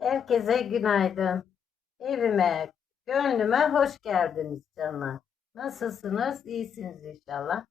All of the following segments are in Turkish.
Herkese günaydın. Evime, gönlüme hoş geldiniz canlar. Nasılsınız? İyisiniz inşallah.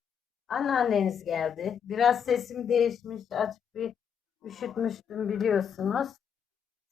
Anneanneniz geldi. Biraz sesim değişmiş. Açık bir üşütmüştüm biliyorsunuz.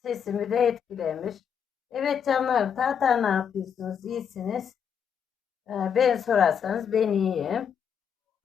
Sesimi de etkilemiş. Evet canlar, tata ne yapıyorsunuz? İyisiniz. Ee, beni sorarsanız ben iyiyim.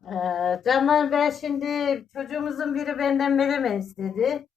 Ee, canlar ben şimdi çocuğumuzun biri benden melemen istedi.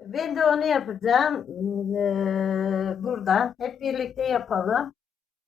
Ben de onu yapacağım. Eee, buradan. Hep birlikte yapalım.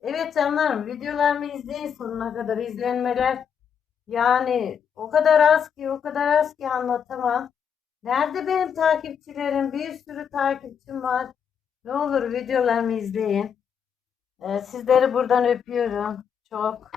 Evet canlarım videolarımı izleyin sonuna kadar izlenmeler. Yani o kadar az ki o kadar az ki anlatamam. Nerede benim takipçilerim? Bir sürü takipçim var. Ne olur videolarımı izleyin. Eee, sizleri buradan öpüyorum. Çok.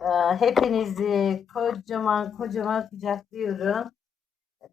Eee, hepinizi kocaman kocaman kucaklıyorum.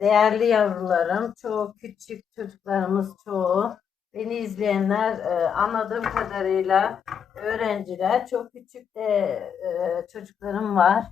Değerli yavrularım, çoğu küçük çocuklarımız çoğu. Beni izleyenler e, anladığım kadarıyla öğrenciler, çok küçük de e, çocuklarım var.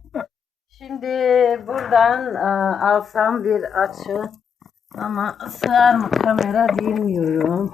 Şimdi buradan e, alsam bir açı ama sığar mı kamera bilmiyorum.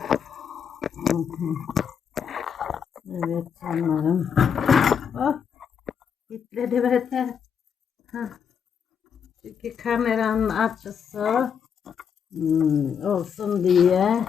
Evet canlarım. Oh, gitledi beter. Hah. Çünkü kameranın açısı hmm, olsun diye.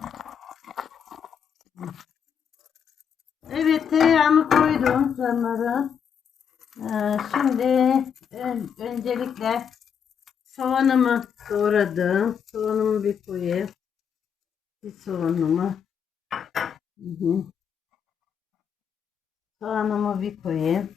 Evet tereyağımı koydum canlarım. Ee, şimdi ön- öncelikle soğanımı doğradım. Soğanımı bir koyayım. Bir soğanımı. Soğanımı bir koyayım.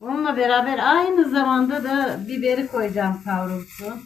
Onunla beraber aynı zamanda da biberi koyacağım kavrulsun.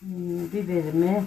Hmm, biberimi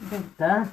burada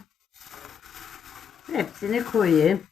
hepsini koyayım.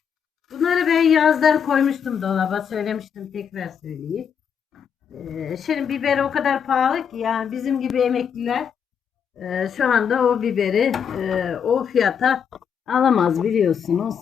Bunları ben yazdan koymuştum dolaba söylemiştim tekrar söyleyeyim. Ee, şimdi biber o kadar pahalı ki yani bizim gibi emekliler e, şu anda o biberi e, o fiyata alamaz biliyorsunuz.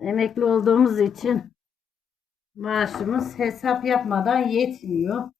Emekli olduğumuz için maaşımız hesap yapmadan yetmiyor.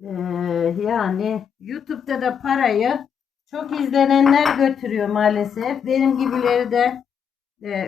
Ee, yani YouTube'da da parayı çok izlenenler götürüyor maalesef. Benim gibileri de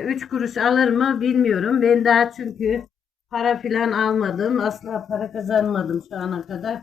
3 kuruş alır mı bilmiyorum. Ben daha çünkü para filan almadım. Asla para kazanmadım şu ana kadar.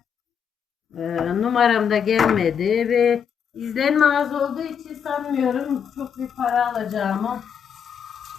Ee, numaram da gelmedi ve izlenme az olduğu için sanmıyorum çok bir para alacağımı.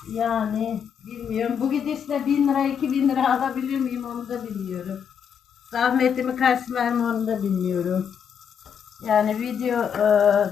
Yani bilmiyorum. Bu gidişle 1000 lira 2000 lira alabilir miyim onu da bilmiyorum. Zahmetimi karşılar mı onu da bilmiyorum. Yani video e,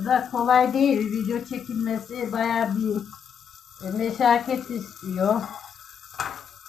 da kolay değil. Video çekilmesi bayağı bir e, meşakkat istiyor.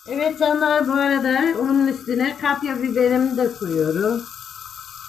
Evet canlar bu arada onun üstüne kapya biberimi de koyuyorum.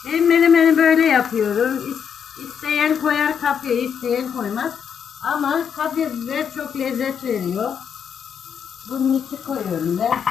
Ben menemeni böyle yapıyorum. İs- İsteyen koyar kapya, isteyen koymaz. Ama kapya biber çok lezzet veriyor. Bunun içi koyuyorum ben.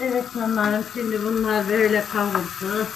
Evet canlarım şimdi bunlar böyle kavrulsun.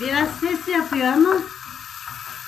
Biraz ses yapıyor ama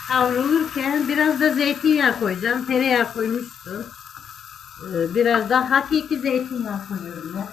kavrulurken biraz da zeytinyağı koyacağım. Tereyağı koymuştum. Ee, Biraz da hakiki zeytinyağı koyuyorum ben.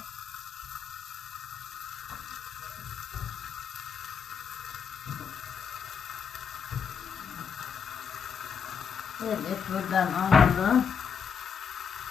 Evet buradan aldım.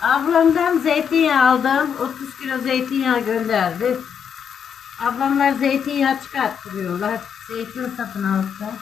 Ablamdan zeytinyağı aldım. 30 kilo zeytinyağı gönderdi. Ablamlar zeytinyağı çıkarttırıyorlar. Zeytin satın aldı.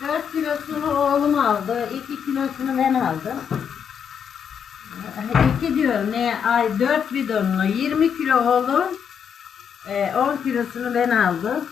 4 kilosunu oğlum aldı. 2 kilosunu ben aldım. 2 diyorum ne ay 4 bidonunu 20 kilo oğlum e, 10 kilosunu ben aldım.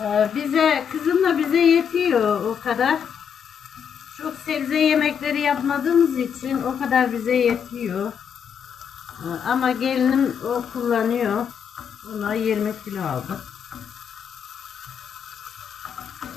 E, bize kızımla bize yetiyor o kadar. Çok sebze yemekleri yapmadığımız için o kadar bize yetiyor. E, Ama gelinim o kullanıyor. Ona 20 kilo aldım.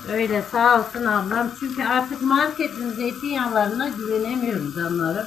Öyle sağ olsun ablam. Çünkü artık marketin zeytinyağlarına güvenemiyoruz canlarım.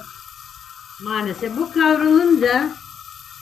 Maalesef bu kavrulunca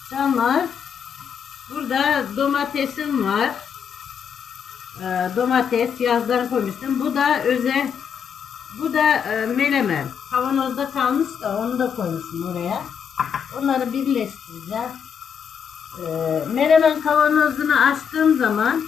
canlar burada domatesim var. Ee, domates yazdan koymuştum. Bu da özel bu da e, melemen. Kavanozda kalmış da onu da koymuşum oraya. Onları birleştireceğim. Ee, menemen kavanozunu açtığım zaman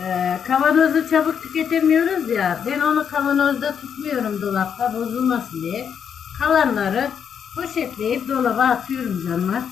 e, kavanozu çabuk tüketemiyoruz ya. Ben onu kavanozda tutmuyorum dolapta bozulmasın diye. Kalanları poşetleyip dolaba atıyorum canlar.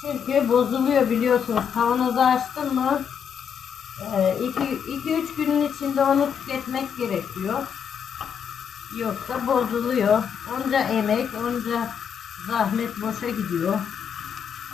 Çünkü bozuluyor biliyorsunuz. Kavanozu açtın mı 2-3 günün içinde onu tüketmek gerekiyor. Yoksa bozuluyor. Onca emek, onca zahmet boşa gidiyor.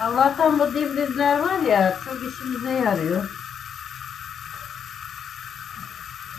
Allah'tan bu difrizler var ya çok işimize yarıyor.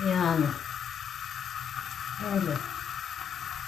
Yani. Öyle.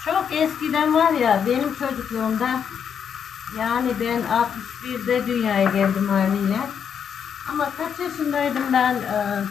Çok eskiden var ya benim çocukluğumda yani ben 61'de dünyaya geldim haliyle. Ama kaç yaşındaydım ben? Ee,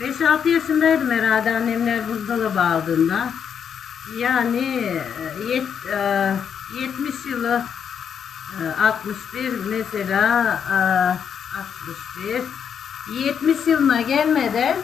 5-6 yaşındaydım herhalde annemler buzdolabı aldığında. Yani e, yet, e, 70 yılı e, 61 mesela e, 61 70 yılına gelmeden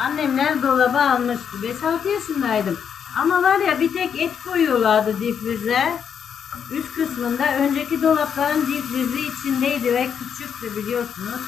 annemler dolaba almıştı. 5-6 yaşındaydım. Ama var ya bir tek et koyuyorlardı difrize. Üst kısmında önceki dolapların difrizi içindeydi ve küçüktü biliyorsunuz.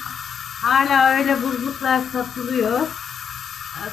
Hala öyle buzluklar satılıyor.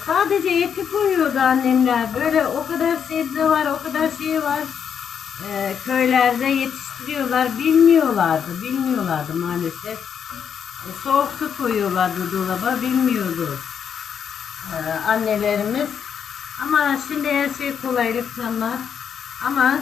Sadece eti koyuyordu annemler. Böyle o kadar sebze var, o kadar şey var. Ee, köylerde yetiştiriyorlar. Bilmiyorlardı, bilmiyorlardı maalesef. E, soğuk su koyuyorlardı dolaba, bilmiyordu ee, annelerimiz. Ama şimdi her şey kolaylık canlar. Ama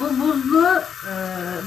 bu buzlu e,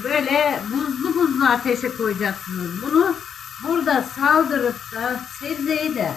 böyle buzlu buzlu ateşe koyacaksınız. Bunu burada saldırıp da sebzeyi de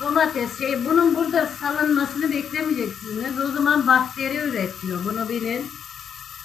domates şey bunun burada salınmasını beklemeyeceksiniz. O zaman bakteri üretiyor. Bunu bilin.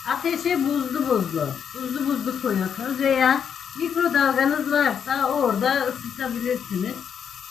Ateşe buzlu buzlu. Buzlu buzlu koyuyorsunuz veya mikrodalganız varsa orada ısıtabilirsiniz.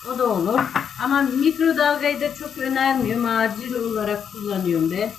O da olur. Ama mikrodalgayı da çok önermiyorum. Acil olarak kullanıyorum ben.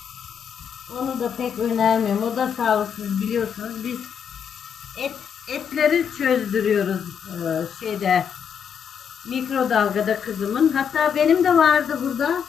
Onu da pek önermiyorum. O da sağlıksız biliyorsunuz. Biz et etleri çözdürüyoruz e, şeyde mikrodalgada kızımın. Hatta benim de vardı burada.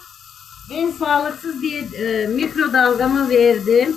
Ben sağlıksız diye e, mikrodalgamı verdim.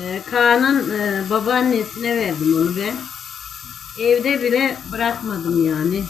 E, Kaan'ın e, babaannesine verdim onu ben. Evde bile bırakmadım yani.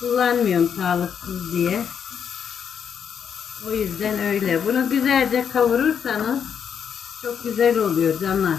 Kullanmıyorum sağlıksız diye. O yüzden öyle. Bunu güzelce kavurursanız çok güzel oluyor canlar.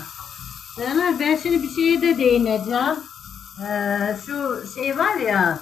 Canlar ben şimdi bir şeye de değineceğim. Ee, şu şey var ya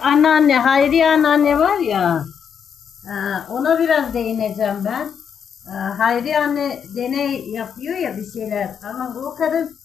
anneanne Hayriye anneanne var ya e, ona biraz değineceğim ben. E, Hayriye anne deney yapıyor ya bir şeyler ama bu kadın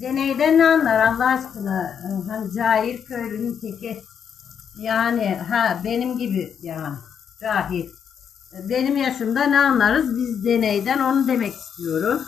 deneyden ne anlar Allah aşkına hani cahil köylünün teki yani ha benim gibi yani cahil. Benim yaşımda ne anlarız? Biz deneyden onu demek istiyorum.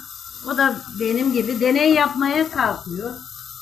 O da benim gibi deney yapmaya kalkıyor.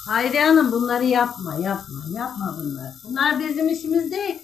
Hayri Hanım bunları yapma yapma yapma bunlar bunlar bizim işimiz değil.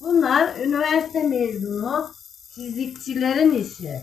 Bunlar üniversite mezunu fizikçilerin işi.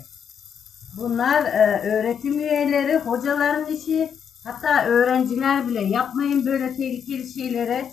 Bunlar e, öğretim üyeleri hocaların işi. Hatta öğrenciler bile yapmayın böyle tehlikeli şeylere.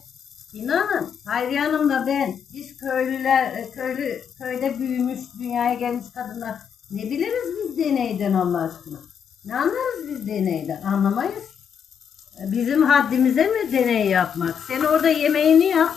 İnanın Hayriye Hanım da ben biz köylüler e, köylü köyde büyümüş dünyaya gelmiş kadınlar ne biliriz biz deneyden Allah aşkına. Ne anlarız biz deneyden anlamayız. E, bizim haddimize mi deney yapmak? Sen orada yemeğini yap.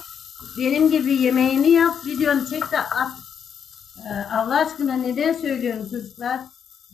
Benim gibi yemeğini yap. Videonu çek de at. E, Allah aşkına neden söylüyorum çocuklar?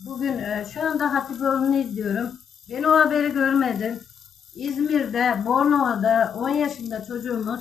Bugün şu anda Hatipoğlu'nu izliyorum. Ben o haberi görmedim. İzmir'de, Bornova'da 10 yaşında çocuğumuz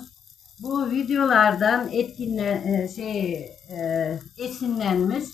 bu videolardan etkinle e, şey e, esinlenmiş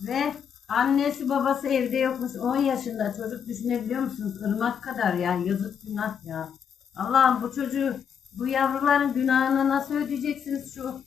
ve annesi babası evde yokmuş 10 yaşında çocuk düşünebiliyor musunuz? Irmak kadar ya yazık günah ya. Allah'ım bu çocuğu bu yavruların günahını nasıl ödeyeceksiniz şu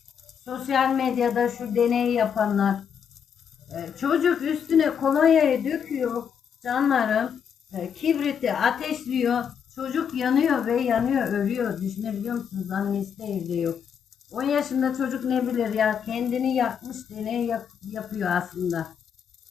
sosyal medyada şu deneyi yapanlar. Ee, çocuk üstüne kolonyayı döküyor canlarım. E, kibriti ateşliyor. Çocuk yanıyor ve yanıyor, ölüyor. Düşünebiliyor musunuz? Annesi de evde yok. 10 yaşında çocuk ne bilir ya kendini yakmış deney yap yapıyor aslında.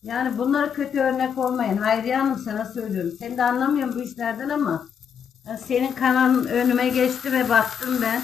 Yani bunları kötü örnek olmayın. Hayriye Hanım sana söylüyorum. Sen de anlamıyorum bu işlerden ama senin kanalın önüme geçti ve baktım ben.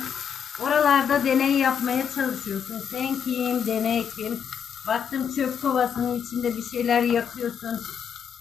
Oralarda deney yapmaya çalışıyorsun. Sen kim, deney kim? Baktım çöp kovasının içinde bir şeyler yakıyorsun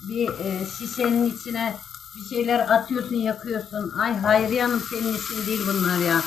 bir e, şişenin içine bir şeyler atıyorsun yakıyorsun. Ay Hayriye Hanım senin işin değil bunlar ya.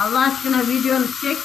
Allah aşkına videonu çek.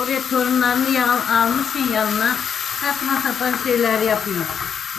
Oraya torunlarını ya- almışsın yanına. Saçma sapan şeyler yapıyor.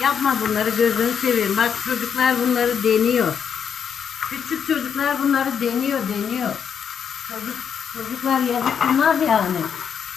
Yapma bunları gözünü seveyim. Bak çocuklar bunları deniyor. Küçük çocuklar bunları deniyor, deniyor. Çocuk, çocuklar yazık günah yani.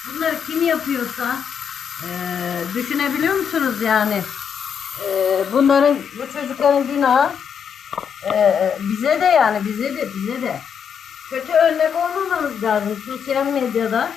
Bunları kim yapıyorsa eee, düşünebiliyor musunuz yani? Eee, bunların, bu çocukların günahı eee, bize de yani bize de bize de. Kötü örnek olmamamız lazım. Sosyal medyada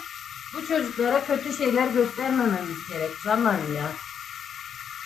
bu çocuklara kötü şeyler göstermememiz gerek. Zamanı ya.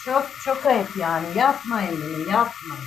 Çok çok ayıp yani. Yapmayın bunu yapmayın.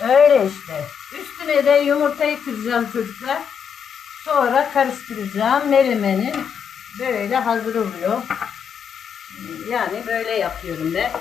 Öyle işte. Üstüne de yumurtayı kıracağım çocuklar. Sonra karıştıracağım. Melemenin böyle hazır oluyor. Yani böyle yapıyorum ben.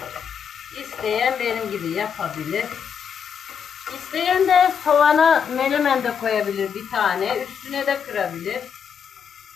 İsteyen benim gibi yapabilir. İsteyen de soğana melemen de koyabilir bir tane. Üstüne de kırabilir.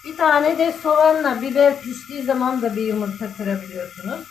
Bir tane de soğanla biber piştiği zaman da bir yumurta kırabiliyorsunuz.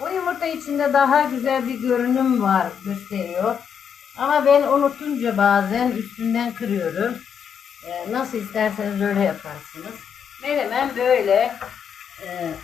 O yumurta içinde daha güzel bir görünüm var gösteriyor. Ama ben unutunca bazen üstünden kırıyorum. Ee, nasıl isterseniz öyle yaparsınız. Menemen böyle. Ee,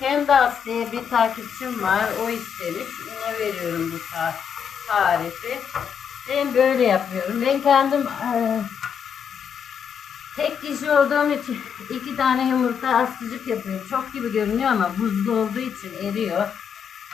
Candace diye bir takipçim var. O istemiş. Ona veriyorum bu ta- tarifi. Ben böyle yapıyorum. Ben kendim eee, tek kişi olduğum için iki tane yumurta astıcık yapıyorum. Çok gibi görünüyor ama buzlu olduğu için eriyor.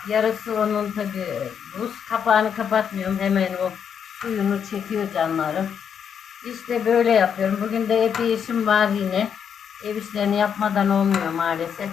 Yarısı onun tabi buz. Kapağını kapatmıyorum. Hemen o suyunu çekiyor canlarım. İşte böyle yapıyorum. Bugün de epey işim var yine. Ev işlerini yapmadan olmuyor maalesef.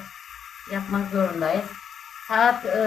Yapmak zorundayız. Saat e,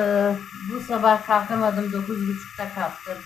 bu sabah kalkamadım. 9.30'da kalktım.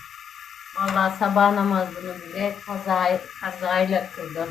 Vallahi sabah namazını bile kaza, kazayla kıldım.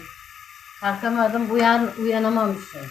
Kalkamadım. Uyan, uyanamamışım.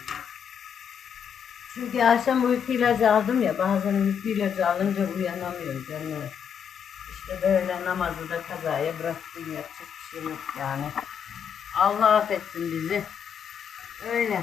Çünkü akşam uyku ilacı aldım ya. Bazen uyku ilacı alınca uyanamıyor canım. İşte böyle namazı da kazaya bıraktım. Yapacak bir şey yok yani. Allah affetsin bizi. Öyle.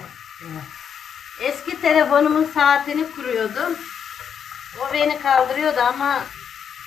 Eski telefonumun saatini kuruyordum. O beni kaldırıyordu ama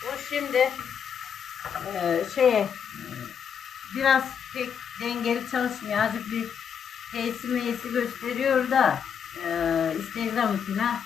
o şimdi e, şey biraz pek dengeli çalışmıyor. Azıcık bir F'si meysi gösteriyor da e, Instagram falan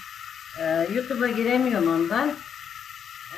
e, YouTube'a giremiyorum ondan.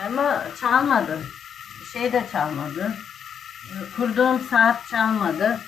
Ama çalmadı. Şey de çalmadı. E, Kurduğum saat çalmadı.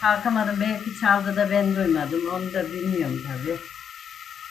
Kalkamadım belki çaldı da ben duymadım. Onu da bilmiyorum tabii.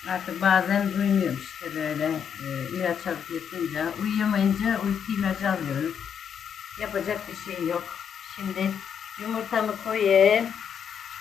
Artık bazen duymuyorum işte böyle e, ilaç alıp yatınca. Uyuyamayınca uyku ilacı alıyorum. Yapacak bir şey yok. Şimdi yumurtamı koyayım.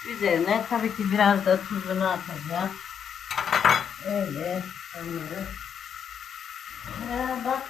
Üzerine tabii ki biraz da tuzunu atacağım. Öyle onları. Ya bak.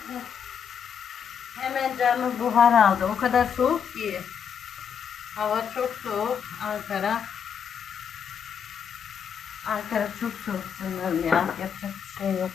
Hemen canım buhar aldı. O kadar soğuk ki. Hava çok soğuk. Ankara. Ankara çok soğuk sanırım ya. Yapacak bir şey yok.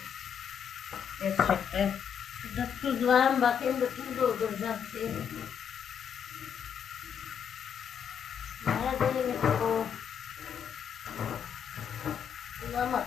Gerçekten. Şurada tuz var mı? Bakayım da tuz dolduracağım. Şey. Neredeymiş o? Bulamadım.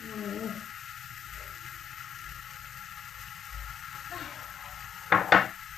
Hmm.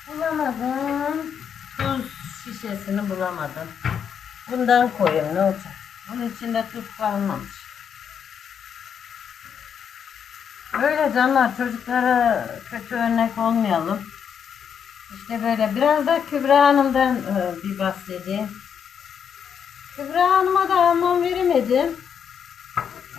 Bulamadım. Tuz şişesini bulamadım. Bundan koyayım ne olacak? Bunun içinde tuz kalmamış. Böyle canlar çocuklara kötü örnek olmayalım. İşte böyle biraz da Kübra Hanım'dan e, bir bahsedeyim. Kübra Hanım'a da anlam veremedim.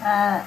Ee,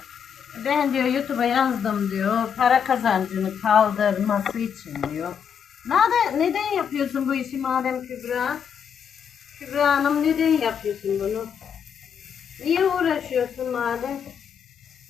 ben diyor YouTube'a yazdım diyor. Para kazancını kaldırması için diyor. Neden, neden yapıyorsun bu işi madem Kübra? Kübra Hanım neden yapıyorsun bunu? Niye uğraşıyorsun madem?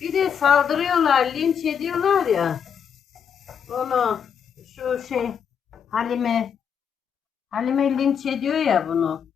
Bir de saldırıyorlar, linç ediyorlar ya. Onu şu şey Halime Halime linç ediyor ya bunu.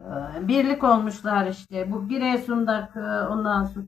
Ee, Birlik olmuşlar işte. Bu Giresun'daki ondan sonra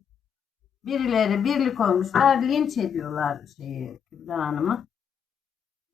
birileri birlik olmuşlar. Linç ediyorlar şeyi Kübra Hanım'ı.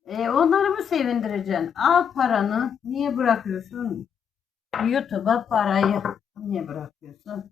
E, onları mı sevindireceksin? Al paranı. Niye bırakıyorsun? YouTube'a parayı niye bırakıyorsun?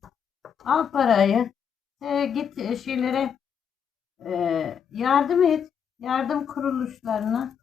Al parayı. E, git şeylere e, yardım et. Yardım kuruluşlarına.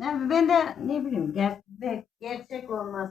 Ben, ben de ne bileyim ger be- gerçek olmaz.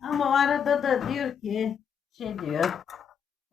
Ama o arada da diyor ki şey diyor.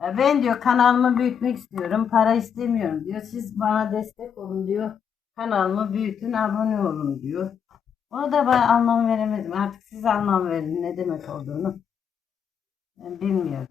"E, Ben diyor kanalımı büyütmek istiyorum. Para istemiyorum diyor. Siz bana destek olun diyor. Kanalımı büyütün, abone olun diyor. Ona da ben anlam veremedim. Artık siz anlam verin ne demek olduğunu. Ben bilmiyorum.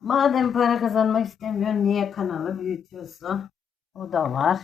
Madem para kazanmak istemiyorsun niye kanalı büyütüyorsun? O da var.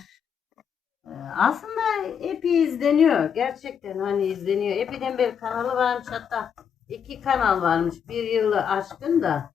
Ee, Aslında Epi izleniyor. Gerçekten hani izleniyor. Epi'den beri kanalı varmış hatta iki kanal varmış. Bir yılı aşkın da.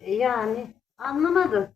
Ee, yani anlamadım.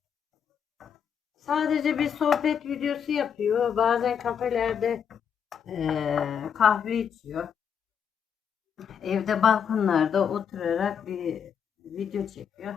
Sadece bir sohbet videosu yapıyor. Bazen kafelerde eee, kahve içiyor. Evde balkonlarda oturarak bir video çekiyor.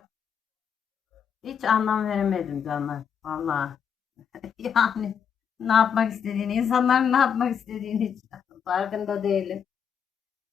Hiç anlam veremedim canlar. Vallahi. yani ne yapmak istediğini, insanların ne yapmak istediğini hiç farkında değilim.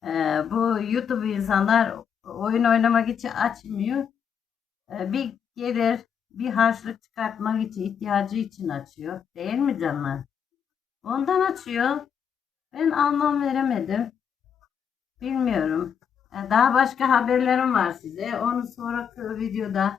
Ee, bu YouTube insanlar oyun oynamak için açmıyor. Ee, bir gelir, bir harçlık çıkartmak için, ihtiyacı için açıyor. Değil mi canlar? Ondan açıyor. Ben anlam veremedim. Bilmiyorum. Ee, Daha başka haberlerim var size. Onu sonraki videoda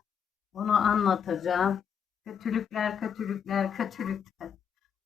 onu anlatacağım. Kötülükler, kötülükler, kötülükler.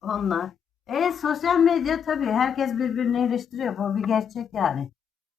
Onlar. E sosyal medya tabii herkes birbirini eleştiriyor. Bu bir gerçek yani.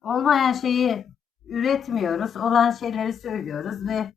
Olmayan şeyi üretmiyoruz. Olan şeyleri söylüyoruz ve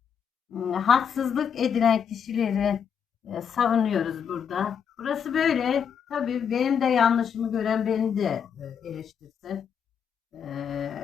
ım, haksızlık edilen kişileri e, savunuyoruz burada. Burası böyle. Tabii benim de yanlışımı gören beni de e, eleştirsin.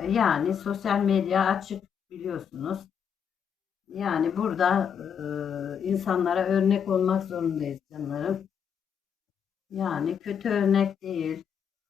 Yani sosyal medya açık biliyorsunuz. Yani burada e, insanlara örnek olmak zorundayız canlarım. Yani kötü örnek değil,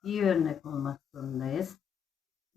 iyi örnek olmak zorundayız.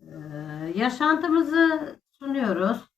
Ee, yaşantımızı sunuyoruz.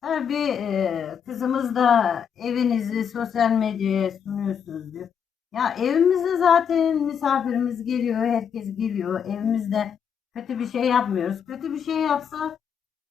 Tabii e, kızımız da evinizi sosyal medyaya sunuyorsunuz diyor. Ya evimizde zaten misafirimiz geliyor, herkes geliyor. Evimizde kötü bir şey yapmıyoruz. Kötü bir şey yapsak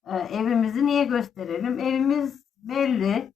e, evimizi niye gösterelim? Evimiz belli.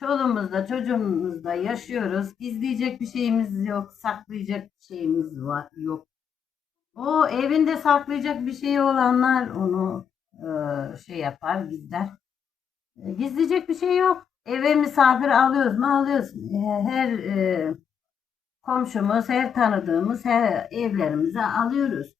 Çoluğumuzda, çocuğumuzda yaşıyoruz. Gizleyecek bir şeyimiz yok, saklayacak bir şeyimiz var, yok. O evinde saklayacak bir şey olanlar onu e, şey yapar, gizler. E, gizleyecek bir şey yok. Eve misafir alıyoruz mu? Alıyoruz. E, her e, komşumuz, her tanıdığımız, her evlerimize alıyoruz.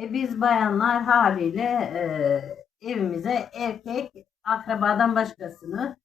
E, biz bayanlar haliyle e, evimize erkek akrabadan başkasını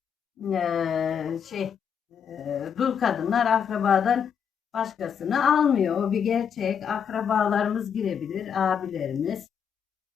e, şey e, dul kadınlar akrabadan başkasını almıyor. O bir gerçek. Akrabalarımız girebilir, abilerimiz,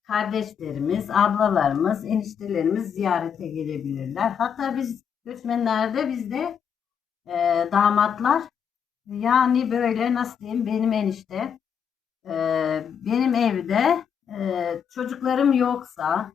kardeşlerimiz, ablalarımız, eniştelerimiz ziyarete gelebilirler. Hatta biz göçmenlerde bizde e, damatlar yani böyle nasıl diyeyim benim enişte e, benim evde e, çocuklarım yoksa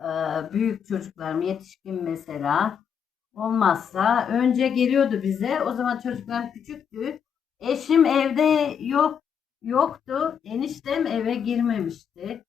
e, büyük çocuklarım yetişkin mesela olmazsa önce geliyordu bize. O zaman çocuklar küçüktü. Eşim evde yok yoktu. Eniştem eve girmemişti.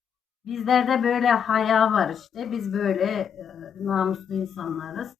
Bizlerde böyle haya var işte. Biz böyle e, namuslu insanlarız.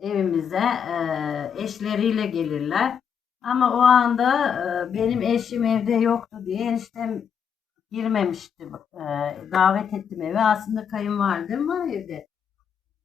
Evimize e, eşleriyle gelirler. Ama o anda e, benim eşim evde yoktu diye eniştem girmemişti. E, davet ettim eve. Aslında kayınvalidem var evde.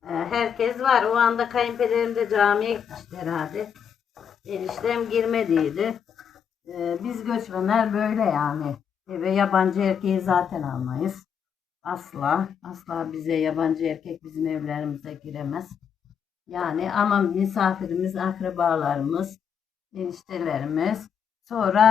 E, herkes var. O anda kayınpederim de camiye gitmişti herhalde. Eniştem girmediydi. Biz göçmenler böyle yani. Eve yabancı erkeği zaten almayız. Asla. Asla bize yabancı erkek bizim evlerimize giremez. Yani ama misafirimiz, akrabalarımız, eniştelerimiz, sonra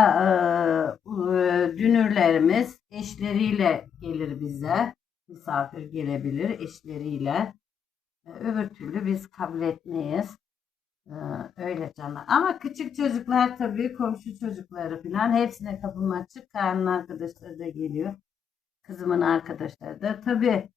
e, dünürlerimiz eşleriyle gelir bize. Misafir gelebilir eşleriyle. E, öbür türlü biz kabul etmeyiz. E, öyle canlar. Ama küçük çocuklar tabii komşu çocukları falan hepsine kapım açık. Karnın arkadaşları da geliyor. Kızımın arkadaşları da. Tabii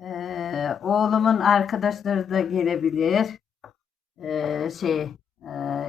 e, oğlumun arkadaşları da gelebilir. E, şey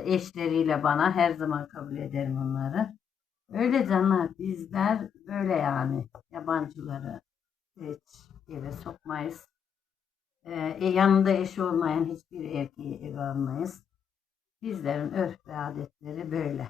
eşleriyle bana her zaman kabul ederim onları. Öyle canlar bizler böyle yani yabancıları hiç eve sokmayız. Ee, yanında eşi olmayan hiçbir erkeği eve almayız. Bizlerin örf ve adetleri böyle.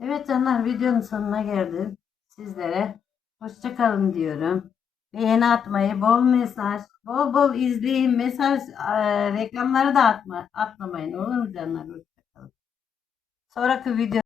Evet canlar videonun sonuna geldim. sizlere hoşçakalın diyorum. Beğeni atmayı, bol mesaj, bol bol izleyin, mesaj, e, reklamları da atma, atlamayın olur mu canlar? Hoşçakalın. Sonraki video